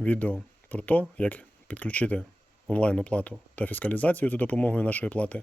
відео про те, як підключити онлайн-оплату та фіскалізацію за допомогою нашої плати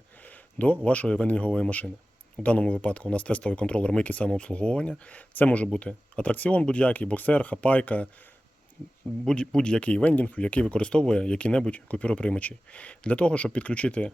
до вашої вендингової машини. У даному випадку у нас тестовий контролер мийки самообслуговування. Це може бути атракціон будь-який, боксер, хапайка, будь- будь-який вендінг, який використовує які-небудь купюроприймачі. Для того, щоб підключити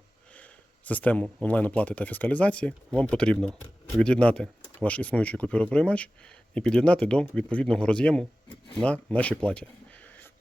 систему онлайн-оплати та фіскалізації, вам потрібно від'єднати ваш існуючий купюроприймач і під'єднати до відповідного роз'єму на нашій платі.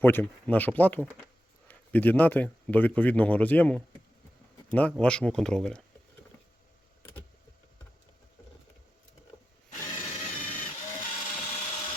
Потім нашу плату під'єднати до відповідного роз'єму на вашому контролері.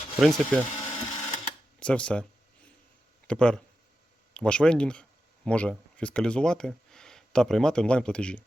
В принципі, це все. Тепер ваш вендінг може фіскалізувати та приймати онлайн-платежі.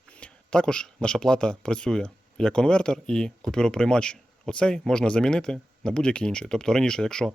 Також наша плата працює як конвертер, і купюроприймач оцей можна замінити на будь-який інший. Тобто раніше, якщо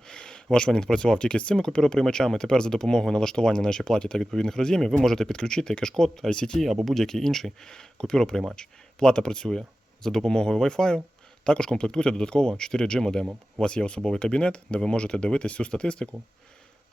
ваш вендінг працював тільки з цими купюроприймачами, тепер за допомогою налаштування нашій платі та відповідних роз'ємів ви можете підключити кеш-код, ICT або будь-який інший купюроприймач. Плата працює за допомогою Wi-Fi. Також комплектуйте додатково 4G модемом. У вас є особовий кабінет, де ви можете дивитись всю статистику,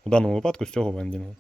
у даному випадку з цього вендінгу.